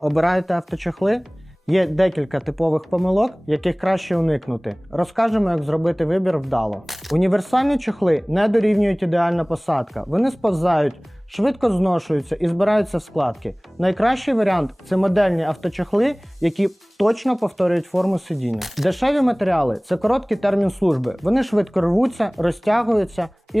Обираєте авточехли? Є декілька типових помилок, яких краще уникнути. Розкажемо, як зробити вибір вдало. Універсальні чехли не дорівнюють ідеальна посадка. Вони сповзають, швидко зношуються і збираються в складки. Найкращий варіант це модельні авточехли, які точно повторюють форму сидіння. Дешеві матеріали це короткий термін служби. Вони швидко рвуться, розтягуються і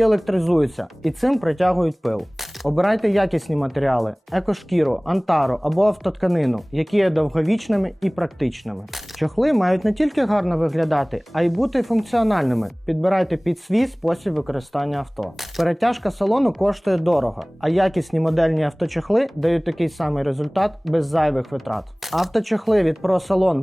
електризуються, і цим притягують пил. Обирайте якісні матеріали: екошкіру, антару або автотканину, які є довговічними і практичними. Чохли мають не тільки гарно виглядати, а й бути функціональними. Підбирайте під свій спосіб використання авто. Перетяжка салону коштує дорого, а якісні модельні авточехли дають такий самий результат без зайвих витрат. Авточехли від ProSalon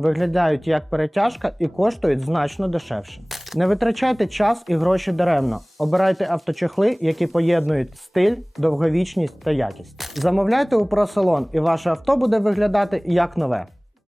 виглядають як перетяжка і коштують значно дешевше. Не витрачайте час і гроші даремно. Обирайте авточехли, які поєднують стиль, довговічність та якість. Замовляйте у ProSalon і ваше авто буде виглядати як нове.